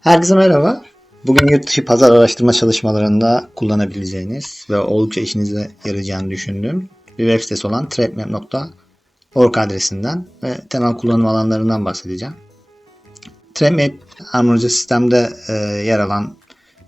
Herkese merhaba. Bugün dışı pazar araştırma çalışmalarında kullanabileceğiniz ve oldukça işinize yarayacağını düşündüğüm bir web sitesi olan trapmap.org adresinden ve temel kullanım alanlarından bahsedeceğim. Trapmap, Armorca sistemde e, yer alan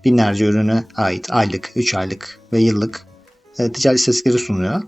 binlerce ürüne ait aylık, 3 aylık ve yıllık e, ticari istatistikleri sunuyor.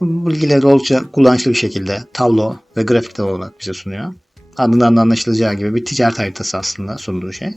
Bu bilgileri oldukça kullanışlı bir şekilde tablo ve grafikler olarak bize sunuyor adından da anlaşılacağı gibi bir ticaret haritası aslında sunduğu şey.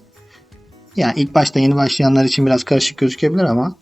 Yani ilk başta yeni başlayanlar için biraz karışık gözükebilir ama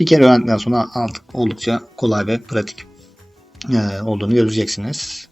bir kere öğrendikten sonra artık oldukça kolay ve pratik e, olduğunu göreceksiniz.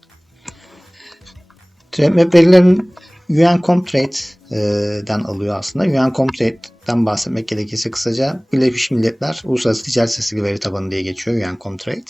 TradeMap verilerin UN Comtrade'den alıyor aslında. UN Comtrade'den bahsetmek gerekirse kısaca Birleşmiş Milletler Uluslararası Ticaret Sitesi veri tabanı diye geçiyor UN Comtrade.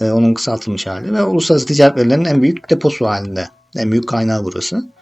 E, onun kısaltılmış hali ve uluslararası ticaret verilerinin en büyük deposu halinde en büyük kaynağı burası.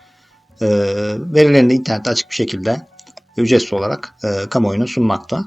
E, verilerini internette açık bir şekilde ücretsiz olarak e, kamuoyuna sunmakta.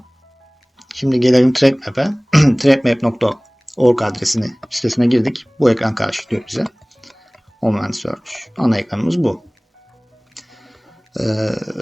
Şimdi gelelim TradeMap'e. TradeMap.org adresini sitesine girdik. Bu ekran karşılıyor bize. Online Search. Ana ekranımız bu. Ee,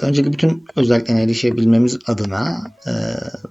öncelikle bütün özelliklerine erişebilmemiz adına e,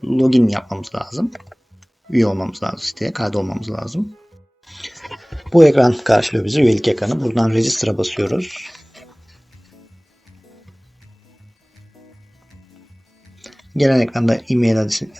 login yapmamız lazım. Üye olmamız lazım siteye, kaydolmamız lazım. Bu ekran karşılıyor bizi üyelik ekranı. Buradan register'a basıyoruz. Gelen ekranda e-mail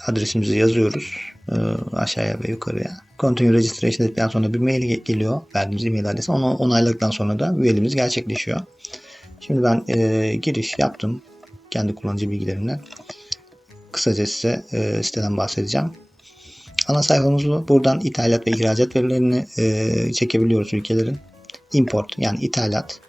adresimizi yazıyoruz. Ee, aşağıya ve yukarıya. Continue registration dedikten sonra bir mail geliyor. Verdiğimiz e-mail adresi. Onu onayladıktan sonra da üyeliğimiz gerçekleşiyor. Şimdi ben e, giriş yaptım. Kendi kullanıcı bilgilerimle. Kısaca size e, siteden bahsedeceğim. Ana sayfamız bu. Buradan ithalat ve ihracat verilerini e, çekebiliyoruz ülkelerin. Import yani ithalat.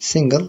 Single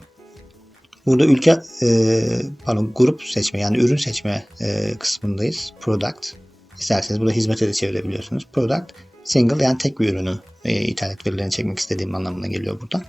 Burada ülke e, pardon grup seçme yani ürün seçme e, kısmındayız. Product. İsterseniz burada hizmete de çevirebiliyorsunuz. Product single yani tek bir ürünü e, ithalat verilerini çekmek istediğim anlamına geliyor burada.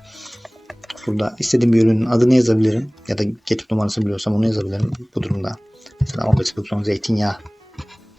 Burada istediğim bir ürünün adını yazabilirim ya da getip numarası biliyorsam onu yazabilirim bu durumda. Mesela 15.40 zeytinyağı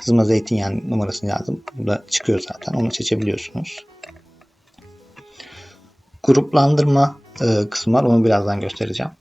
Kızma zeytinyağı numarasını yazdım. Burada çıkıyor zaten. Onu seçebiliyorsunuz. Gruplandırma e, kısmı var. Onu birazdan göstereceğim.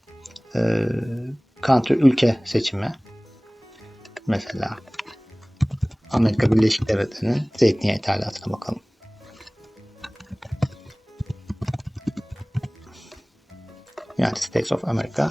E, country ülke seçimi. Mesela Amerika Birleşik Devletleri'nin zeytinyağı ithalatına bakalım. United States of America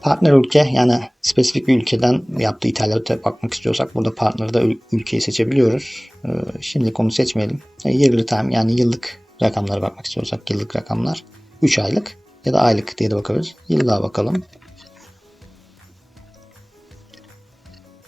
Partner ülke yani spesifik bir ülkeden yaptığı ithalata bakmak istiyorsak burada partnerda ülkeyi seçebiliyoruz. Ee, şimdilik onu seçmeyelim. E, yearly time yani yıllık rakamlara bakmak istiyorsak yıllık rakamlar 3 aylık ya da aylık diye de bakabiliriz. Yıllığa bakalım.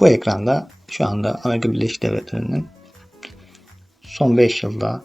Bu ekranda şu anda Amerika Birleşik Devletleri'nin son 5 yılda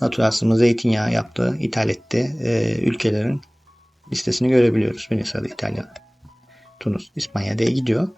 natural zeytinyağı yaptığı, ithal ettiği e, ülkelerin listesini görebiliyoruz. Venezuela, İtalya, Tunus, İspanya diye gidiyor.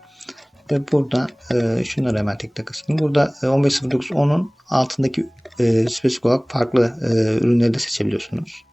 Ve burada e, şunları hemen tek tek kısmı. Burada e, 15.09.10'un altındaki e, spesifik olarak farklı e, ürünleri de seçebiliyorsunuz.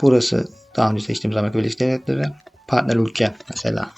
Burası daha önce seçtiğimiz Amerika Birleşik Devletleri. Partner ülke mesela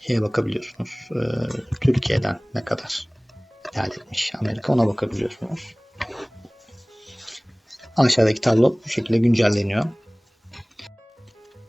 şeye bakabiliyorsunuz. E, Türkiye'den ne kadar ithal etmiş Amerika ona bakabiliyorsunuz. Aşağıdaki tablo bu şekilde güncelleniyor.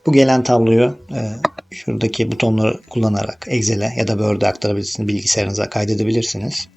Bu gelen tabloyu e, şuradaki butonları kullanarak Excel'e ya da Word'e aktarabilirsiniz. Bilgisayarınıza kaydedebilirsiniz.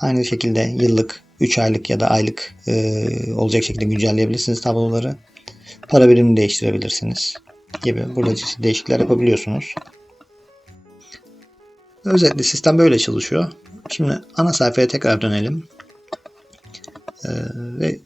Aynı şekilde yıllık, 3 aylık ya da aylık e, olacak şekilde güncelleyebilirsiniz tabloları. Para birimini değiştirebilirsiniz gibi. Burada çeşitli değişiklikler yapabiliyorsunuz. Özetle sistem böyle çalışıyor. Şimdi ana sayfaya tekrar dönelim. Ee, ve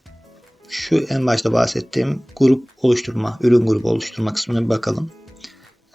şu en başta bahsettiğim grup oluşturma, ürün grubu oluşturma kısmına bir bakalım.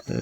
Ee,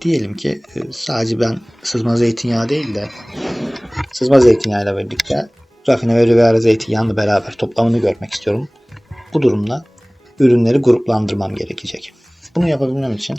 diyelim ki e, sadece ben sızma zeytinyağı değil de sızma zeytinyağıyla birlikte rafine ve rivera zeytinyağını beraber toplamını görmek istiyorum. Bu durumda ürünleri gruplandırmam gerekecek. Bunu yapabilmem için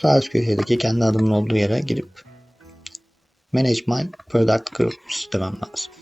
sağ üst köşedeki kendi adımın olduğu yere girip Manage My Product Groups demem lazım.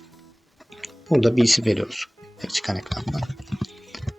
Burada bir isim veriyoruz çıkan ekrandan.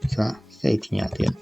Mesela zeytinyağı diyelim.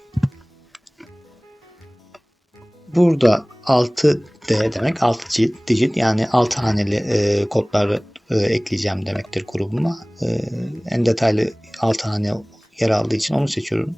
Burada 6D demek 6 digit yani 6 haneli e, kodları e, ekleyeceğim demektir grubuma. E, en detaylı 6 hane yer aldığı için onu seçiyorum.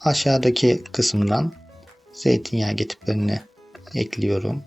aşağıdaki kısımdan zeytinyağı getiplerini ekliyorum.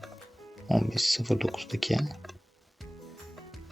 15.09'daki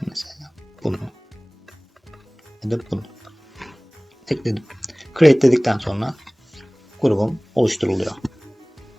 mesela bunu ya da bunu ekledim. Create dedikten sonra grubum oluşturuluyor.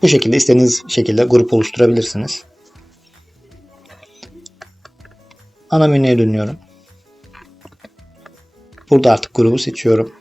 Bu şekilde istediğiniz şekilde grup oluşturabilirsiniz. Ana menüye dönüyorum. Burada artık grubu seçiyorum.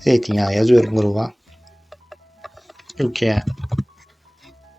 Zeytinyağı yazıyorum gruba. Ülkeye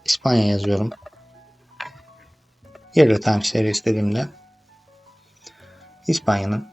İspanya yazıyorum. Yerli time istediğimde İspanya'nın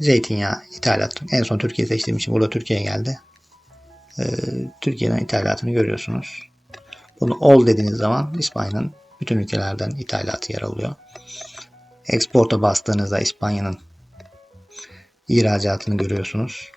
zeytinyağı ithalatı. En son Türkiye seçtiğim için burada Türkiye geldi. Ee, Türkiye'den ithalatını görüyorsunuz. Bunu all dediğiniz zaman İspanya'nın bütün ülkelerden ithalatı yer alıyor. Export'a bastığınızda İspanya'nın ihracatını görüyorsunuz.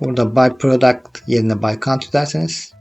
Burada by product yerine by country derseniz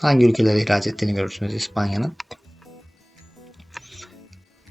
hangi ülkelere ihraç ettiğini görürsünüz İspanya'nın.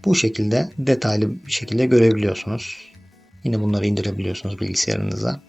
Bu şekilde detaylı bir şekilde görebiliyorsunuz. Yine bunları indirebiliyorsunuz bilgisayarınıza.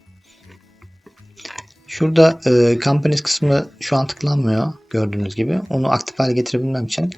Şurada e, companies kısmı şu an tıklanmıyor gördüğünüz gibi. Onu aktif hale getirebilmem için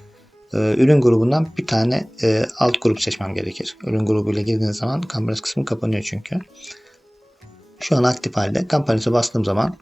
e, ürün grubundan bir tane e, alt grup seçmem gerekir. Ürün grubuyla girdiğiniz zaman companies kısmı kapanıyor çünkü. Şu an aktif halde. Companies'e bastığım zaman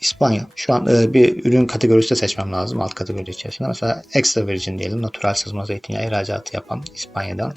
İspanya. Şu an e, bir ürün kategorisi de seçmem lazım alt kategori içerisinde. Mesela extra virgin diyelim. Natural sızma zeytinyağı ihracatı yapan İspanya'dan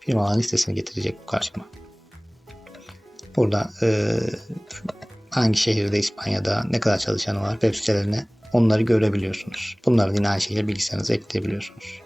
firmaların listesini getirecek bu karşıma. Burada e, hangi şehirde İspanya'da ne kadar çalışanı var web sitelerine onları görebiliyorsunuz. Bunları yine aynı şekilde bilgisayarınıza ekleyebiliyorsunuz.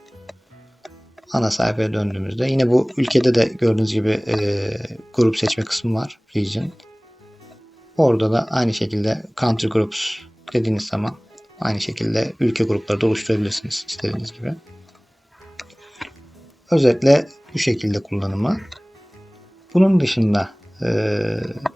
Ana sayfaya döndüğümüzde yine bu ülkede de gördüğünüz gibi e, grup seçme kısmı var. Region. Orada da aynı şekilde country groups dediğiniz zaman aynı şekilde ülke grupları da oluşturabilirsiniz istediğiniz gibi. Özetle bu şekilde kullanımı. Bunun dışında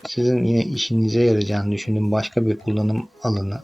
sizin yine işinize yarayacağını düşündüğüm başka bir kullanım alanı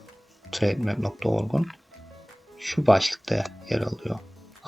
trademap.org'un şu başlıkta yer alıyor.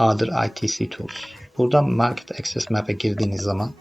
Other ITC Tools. Burada Market Access Map'e girdiğiniz zaman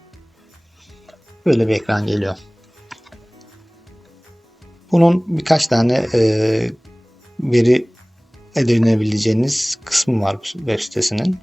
böyle bir ekran geliyor. Bunun birkaç tane e, veri edinebileceğiniz kısmı var web sitesinin.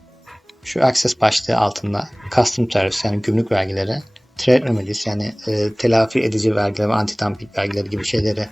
Şu access başlığı altında custom tariffs yani gümrük vergileri, remedies yani e, telafi edici vergiler ve anti-dumping vergileri gibi şeylere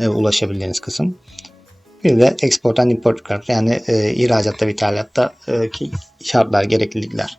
e, ulaşabildiğiniz kısım. Bir de export and import requirements yani e, ihracatta ve ithalatta e, ki şartlar, gereklilikler.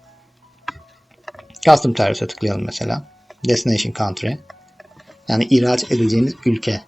Custom tariffs'e tıklayalım mesela. Destination country. Yani ihraç edeceğiniz ülke.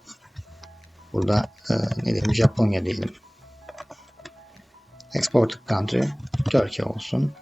Burada e, ne diyelim Japonya diyelim. Export country Türkiye olsun.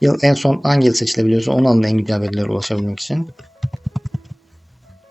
Yıl en son hangi yıl seçilebiliyorsa onu alın en güncel verilere ulaşabilmek için.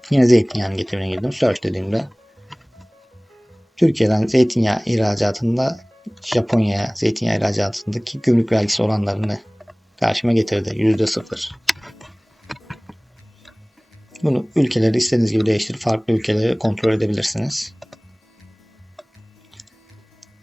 Yine zeytinyağı getirmeye girdim. Search dediğimde Türkiye'den zeytinyağı ihracatında Japonya'ya zeytinyağı ihracatındaki gümrük vergisi oranlarını karşıma getirdi. %0. Bunu ülkeleri istediğiniz gibi değiştirip farklı ülkeleri kontrol edebilirsiniz.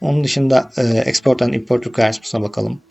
Onun dışında e, export and import requirements'a bakalım.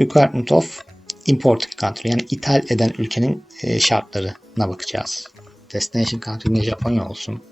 Requirement of import country yani ithal eden ülkenin e, şartlarına bakacağız. Destination country ne Japonya olsun.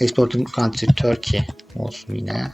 Exporting country Turkey olsun yine.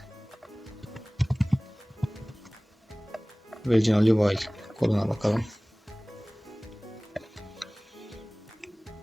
Virgin Olive Oil koduna bakalım.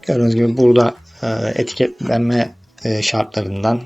Gördüğünüz gibi burada e, etiketlenme e, şartlarından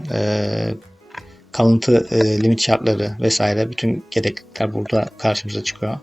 kalıntı e, limit şartları vesaire bütün gereklilikler burada karşımıza çıkıyor.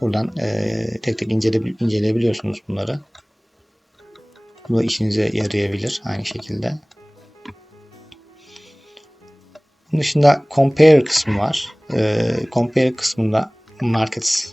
Buradan e, tek tek incele, inceleyebiliyorsunuz bunları. Bu işinize yarayabilir aynı şekilde. Bunun dışında compare kısmı var. E, compare kısmında markets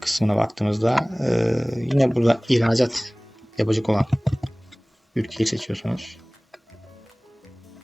kısmına baktığımızda e, yine burada ihracat yapacak olan ülkeyi seçiyorsunuz.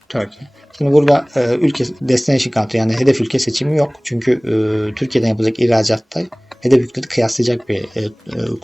Turkey. Şimdi burada e, ülke destination country yani hedef ülke seçimi yok. Çünkü e, Türkiye'den yapılacak ihracatta hedef ülkeleri kıyaslayacak bir e, e,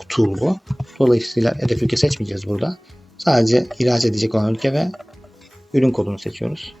tool bu. Dolayısıyla hedef ülke seçmeyeceğiz burada. Sadece ihraç edecek olan ülke ve ürün kodunu seçiyoruz.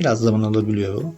Biraz zaman alabiliyor bu.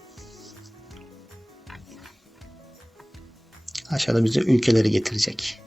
Aşağıda bize ülkeleri getirecek.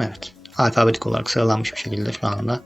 Evet. Alfabetik olarak sıralanmış bir şekilde şu anda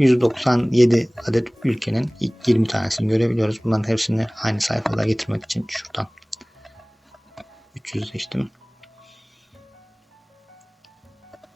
197 adet ülkenin ilk 20 tanesini görebiliyoruz. Bunların hepsini aynı sayfada getirmek için şuradan 300 seçtim.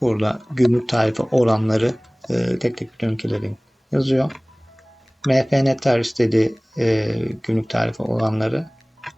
Burada gümrük tarifi oranları e, tek tek bütün ülkelerin yazıyor. MFN tarifi dediği e, gümrük tarifi oranları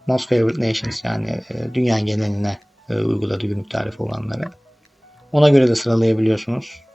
Most Favorite Nations yani e, dünya geneline e, uyguladığı gümrük tarifi oranları. Ona göre de sıralayabiliyorsunuz.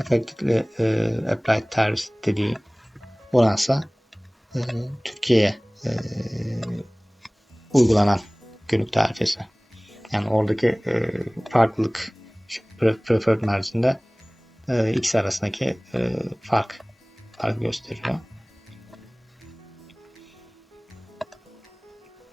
Effectively e, Applied Tariff dediği oransa e, Türkiye'ye e, uygulanan gümrük tarifesi. Yani oradaki e, farklılık preferred margin'de e, ikisi arasındaki e, fark fark gösteriyor.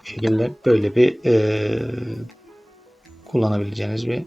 Bu şekilde böyle bir e, kullanabileceğiniz bir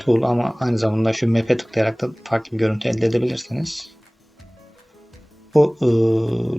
tool ama aynı zamanda şu map'e tıklayarak da farklı bir görüntü elde edebilirsiniz. Bu e,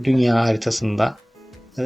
dünya haritasında e,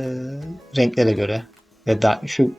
renklere göre ve da, şu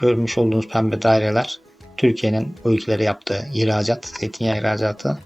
görmüş olduğunuz pembe daireler Türkiye'nin o ülkelere yaptığı ihracat, zeytinyağı ihracatı.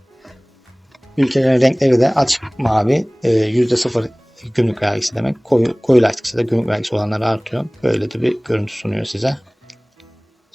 Ülkelerin renkleri de açık mavi, e, %0 gümrük vergisi demek. Koyu, koyulaştıkça da gümrük vergisi olanları artıyor. Böyle de bir görüntü sunuyor size.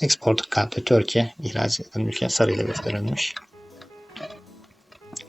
Export country Türkiye ihraç eden ülke sarıyla gösterilmiş.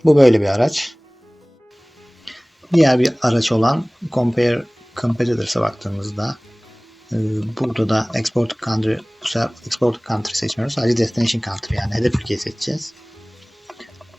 Bu böyle bir araç. Diğer bir araç olan Compare Competitors'a baktığımızda e, burada da Export Country bu sefer Export Country seçmiyoruz. Sadece Destination Country yani hedef ülkeyi seçeceğiz.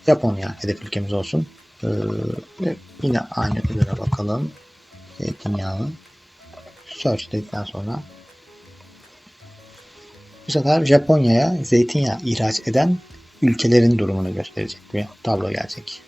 Japonya hedef ülkemiz olsun. E, ve yine aynı ürüne bakalım. Zeytinyağı. Search dedikten sonra bu sefer Japonya'ya zeytinyağı ihraç eden ülkelerin durumunu gösterecek bir tablo gelecek.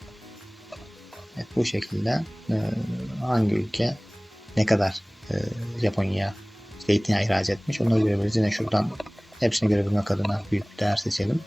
Evet, bu şekilde e, hangi ülke ne kadar e, Japonya'ya zeytinyağı ihraç etmiş onları görebiliriz. Yine şuradan hepsini görebilmek adına büyük bir değer seçelim.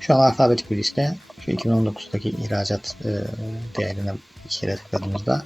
Şu an alfabetik bir liste. Şu 2019'daki ihracat e, değerine iki kere tıkladığımızda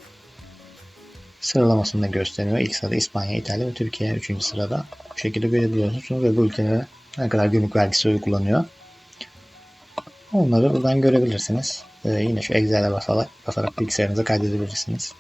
sıralamasını da gösteriyor. İlk sırada İspanya, İtalya ve Türkiye 3. sırada. Bu şekilde görebiliyorsunuz ve bu ülkelere ne kadar gümrük vergisi uygulanıyor. Onları buradan görebilirsiniz. Ee, yine şu Excel'e basarak, basarak bilgisayarınıza kaydedebilirsiniz.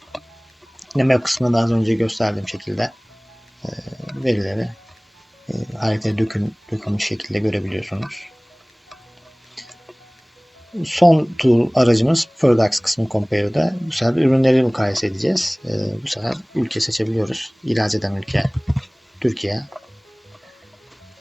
Yine map kısmında az önce gösterdiğim şekilde e, verileri e, haritaya dökülmüş şekilde görebiliyorsunuz. Son tool aracımız Products kısmı Compare'da. Bu sefer ürünleri mukayese edeceğiz. Ee, bu sefer ülke seçebiliyoruz. İhraç eden ülke Türkiye.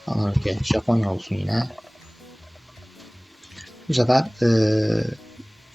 Ana ülke Japonya olsun yine. Bu sefer e,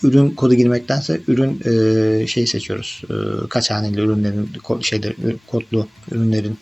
ürün kodu girmektense ürün e, şey seçiyoruz. E, kaç haneli ürünlerin ko- şeyde kodlu ürünlerin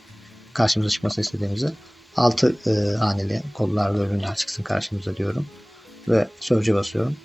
karşımıza çıkmasını istediğimizi 6 e, haneli kodlarla ürünler çıksın karşımıza diyorum ve search'e basıyorum.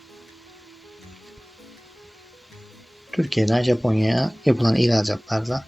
Türkiye'den Japonya'ya yapılan ihracatlarda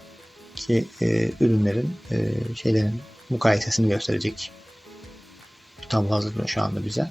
ki e, ürünlerin e, şeylerin mukayesesini gösterecek bir tablo hazırlıyor şu anda bize.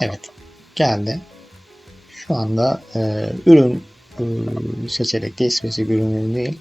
Evet geldi. Şu anda e, ürün e, seçerek değil spesifik ürünlerin değil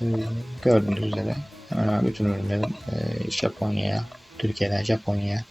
e, gördüğünüz üzere bütün ürünlerin e, Japonya'ya, Türkiye'den Japonya'ya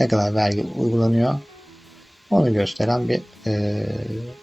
ne kadar vergi uygulanıyor onu gösteren bir e,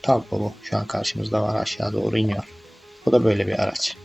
tablo bu. Şu an karşımızda var aşağı doğru iniyor. Bu da böyle bir araç.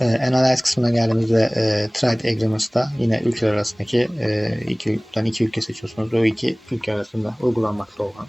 E, Analyze kısmına geldiğimizde e, Trade Agreements'ta yine ülkeler arasındaki e, iki, iki ülke seçiyorsunuz. O iki ülke arasında uygulanmakta olan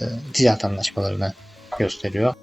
e, ticaret anlaşmalarını gösteriyor.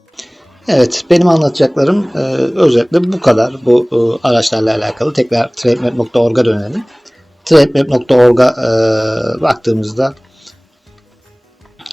Evet, benim anlatacaklarım e, özetle bu kadar. Bu e, araçlarla alakalı. Tekrar trademap.org'a dönelim. Trademap.org'a e, baktığımızda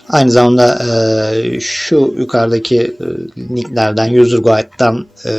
aynı zamanda e, şu yukarıdaki e, linklerden User Guide'dan e,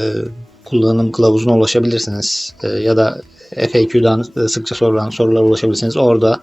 kullanım kılavuzuna ulaşabilirsiniz. E, ya da FAQ'dan e, sıkça sorulan sorulara ulaşabilirsiniz. Orada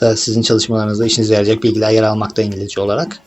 da sizin çalışmalarınızda işinize yarayacak bilgiler yer almakta İngilizce olarak.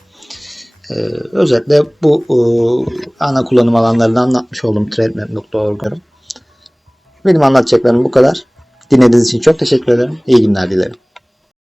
Ee, özetle bu e, ana kullanım alanlarını anlatmış oldum trademap.org'da. Benim anlatacaklarım bu kadar. Dinlediğiniz için çok teşekkür ederim. İyi günler dilerim.